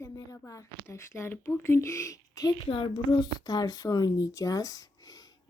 Hepinize merhaba arkadaşlar. Bugün tekrar Brawl Stars oynayacağız.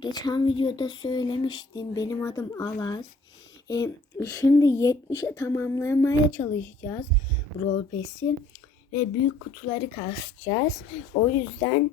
Geçen videoda söylemiştim. Benim adım Alaz. Ee, şimdi 70'e tamamlamaya çalışacağız Brawl Pass'i. Ve büyük kutuları kasacağız. O yüzden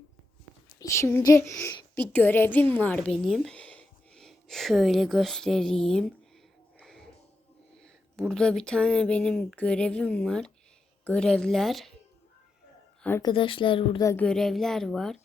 şimdi bir görevim var benim. Şöyle göstereyim. Burada bir tane benim görevim var. Görevler. Arkadaşlar burada görevler var.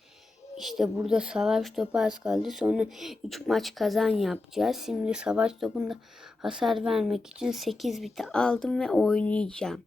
İşte burada savaş topu az kaldı. Sonra 3 maç kazan yapacağız. Şimdi savaş topunda hasar vermek için 8 biti aldım ve oynayacağım.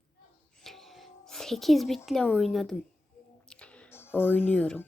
8 bitle oynadım. Oynuyorum.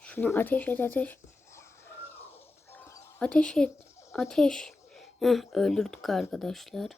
Şunu ateş et ateş. Ateş et. Ateş. Heh, öldürdük arkadaşlar.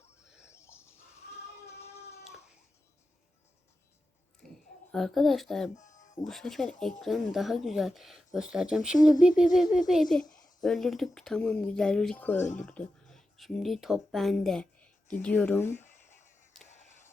Arkadaşlar bu sefer ekranı daha güzel göstereceğim. Şimdi bir bir bir bir bir bir. Öldürdük. Tamam güzel. Rico öldürdü. Şimdi top bende. Gidiyorum.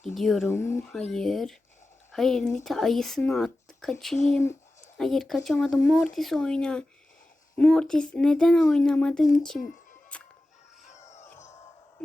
Gidiyorum. Hayır. Hayır Nita ayısını attı. Kaçayım. Hayır kaçamadım. Mortis oyna. Mortis neden oynamadın ki?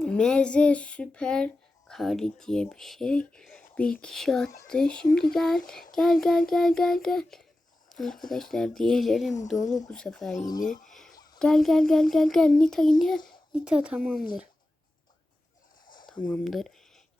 MZ Süper Kari diye bir şey. Bir kişi attı. Şimdi gel. Gel gel gel gel gel. Arkadaşlar diğerlerim dolu bu sefer yine. Gel gel gel gel gel. Nita Nita. Nita tamamdır. Tamamdır.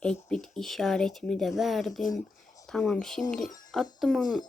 Ekbit işaretimi de verdim. Tamam şimdi attım onu.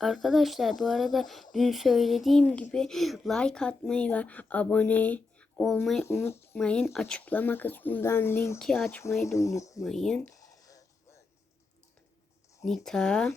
Arkadaşlar bu arada dün söylediğim gibi like atmayı ve abone olmayı unutmayın. Açıklama kısmından linki açmayı da unutmayın. Nita.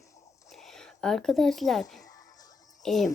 Arkadaşlar e,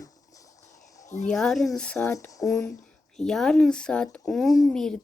yarın saat 10 yarın saat 11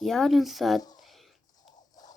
yarın saat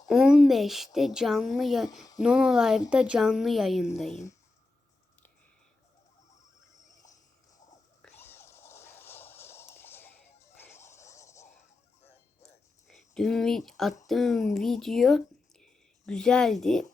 15'te canlı ya Nono Live'da canlı yayındayım. Dün attığım video güzeldi.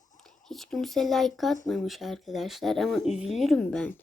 Hiç kimse like atmamış arkadaşlar ama üzülürüm ben.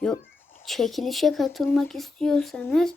Yok çekilişe katılmak istiyorsanız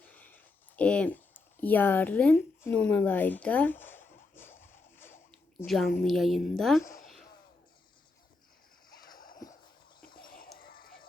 e, yarın Nona Live'da canlı yayında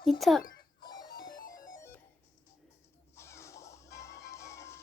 Nita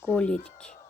gol yedik.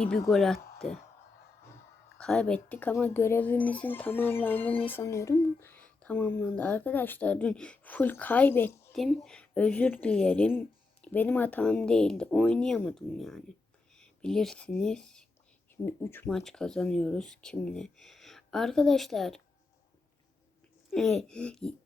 Bibi gol attı. Kaybettik ama görevimizin tamamlandığını sanıyorum. Tamamlandı. Arkadaşlar dün full kaybettim. Özür dilerim. Benim hatam değildi. Oynayamadım yani. Bilirsiniz. Şimdi 3 maç kazanıyoruz. Kimle? Arkadaşlar e,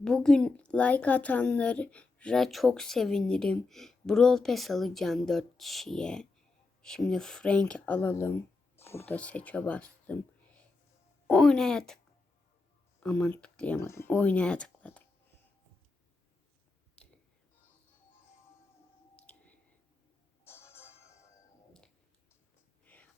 bugün like atanlara çok sevinirim. Brawl Pass alacağım 4 kişiye. Şimdi Frank alalım. Burada seçe bastım. Oynaya tık. Aman tıklayamadım. Oynaya tıkladım.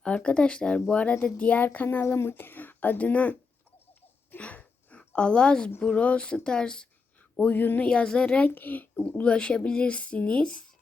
Arkadaşlar bu arada diğer kanalımın adına Alaz Brawl Stars oyunu yazarak ulaşabilirsiniz.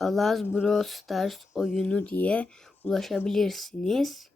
Alaz Brawl Stars oyunu diye ulaşabilirsiniz.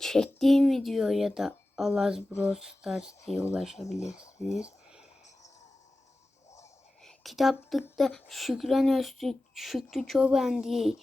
Çektiğim videoya da Alaz Brawl Stars diye ulaşabilirsiniz. Kitaplıkta Şükran Öztürk, Şükrü Çoban diye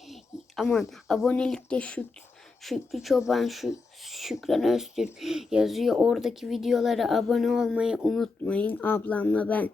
aman abonelikte Şükrü, Şükrü Çoban, Şü, Şükran Öztürk yazıyor. Oradaki videolara abone olmayı unutmayın. Ablamla ben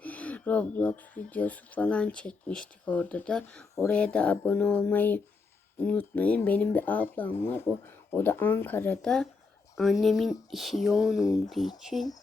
Roblox videosu falan çekmiştik orada da. Oraya da abone olmayı unutmayın. Benim bir ablam var. O, o da Ankara'da. Annemin işi yoğun olduğu için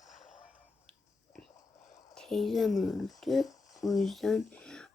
teyzem öldü. O yüzden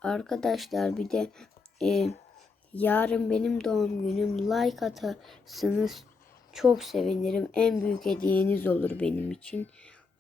arkadaşlar bir de e, yarın benim doğum günüm like atarsanız çok sevinirim. En büyük hediyeniz olur benim için.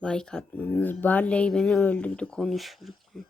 like atmanız. Barley beni öldürdü konuşurken.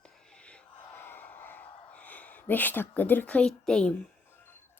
5 dakikadır kayıttayım.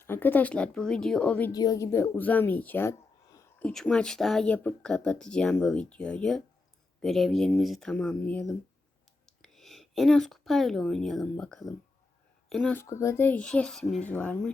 Arkadaşlar bu video o video gibi uzamayacak. 3 maç daha yapıp kapatacağım bu videoyu. Görevlerimizi tamamlayalım. En az kupayla oynayalım bakalım. En az kupada Jesse'miz var mı?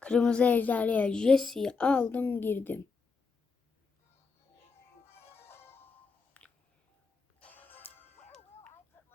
Kırmızı ejderhaya Jesse'yi aldım girdim.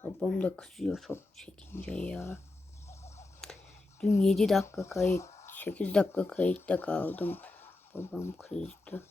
Babam da kızıyor çok çekince ya. Dün 7 dakika kayıt, 8 dakika kayıtta kaldım. Babam kızdı.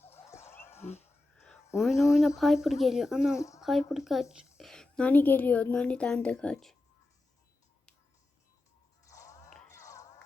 Oyna oyna Piper geliyor. Anam Piper kaç. Nani geliyor. Nani'den de kaç.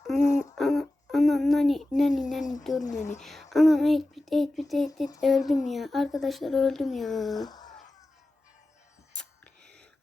Anam anam anam nani nani nani dur nani. Anam 8 bit 8 bit 8 bit öldüm ya. Arkadaşlar öldüm ya.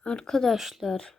Arkadaşlar.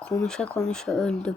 Konuşa konuşa öldüm.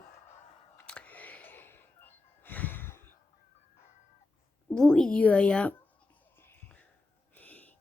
Bu videoya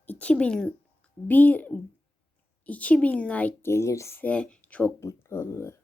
2000 bir 2000 like gelirse çok mutlu olurum.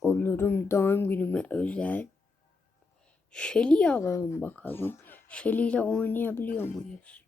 Olurum doğum günüme özel. Shelly'yi alalım bakalım. Shelly ile oynayabiliyor muyuz?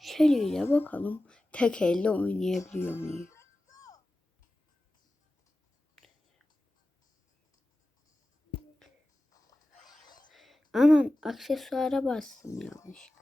Shelly ile bakalım tek elle oynayabiliyor muyum? Anam aksesuara bastım yanlış.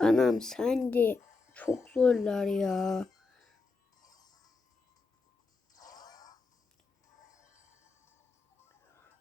Anam sen de çok zorlar ya.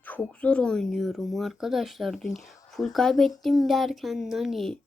Çok zor oynuyorum arkadaşlar. Dün full kaybettim derken Nani.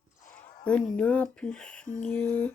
Nani ne yapıyorsun ya?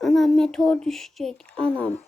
Anam meteor düşecek. Anam.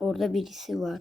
Orada birisi var.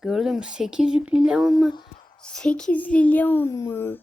Gördüm 8 yüklü Leon mu? 8'li Leon mu?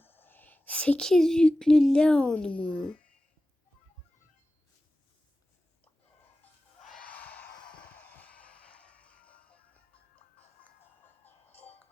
8 yüklü Leon mu?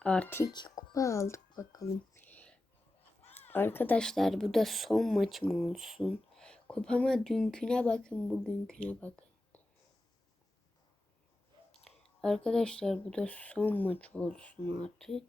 Artı 2 kupa aldık bakalım. Arkadaşlar bu da son maçım olsun. Kupama dünküne bakın bugünküne bakın. Arkadaşlar bu da son maç olsun artık.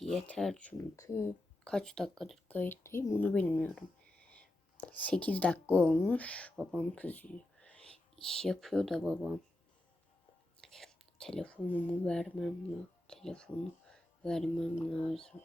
Yeter çünkü kaç dakikadır kayıttayım onu bilmiyorum. 8 dakika olmuş. Babam kızıyor. İş yapıyor da babam. Telefonumu vermem lazım. Telefonu vermem lazım.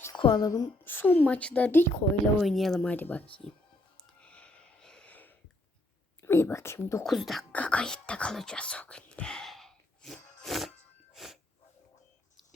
Rico alalım. Son maçta Rico ile oynayalım hadi bakayım. Bakayım 9 dakika kayıtta kalacağız o günde.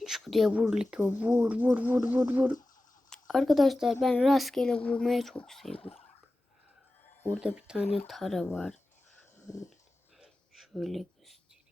Şuraya vur Liko vur vur vur vur vur. Arkadaşlar ben rastgele vurmayı çok seviyorum. Orada bir tane tara var. Şöyle, şöyle göstereyim.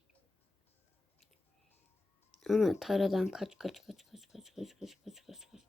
Ama taradan kaç kaç kaç kaç kaç kaç kaç kaç kaç kaç.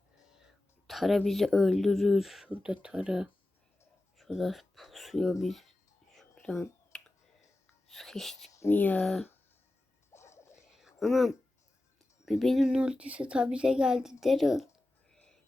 Tara bizi öldürür. Şurada tara. Şurada pusuyor biz. Şuradan. Sıkıştık mı ya? Anam. Bebeğin ultisi ta bize geldi. Daryl.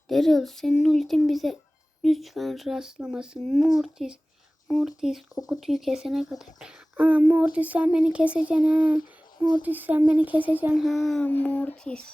Daryl senin ultin bize lütfen rastlamasın. Mortis. Mortis o kutuyu kesene kadar. Ama Mortis sen beni keseceksin ha. Mortis sen beni keseceksin ha. Mortis.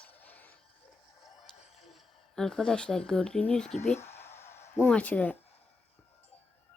Arkadaşlar gördüğünüz gibi bu maçta da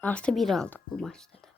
artı bir aldık bu maçta da.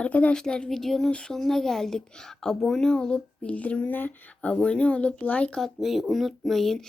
Arkadaşlar videonun sonuna geldik. Abone olup bildirimler, abone olup like atmayı unutmayın.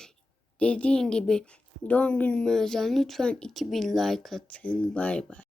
Dediğim gibi doğum günüme özel lütfen 2000 like atın. Bay bay.